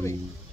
coming.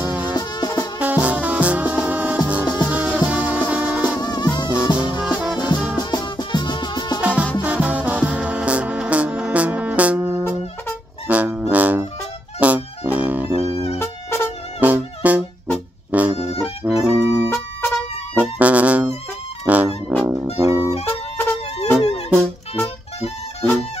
Mm-hmm.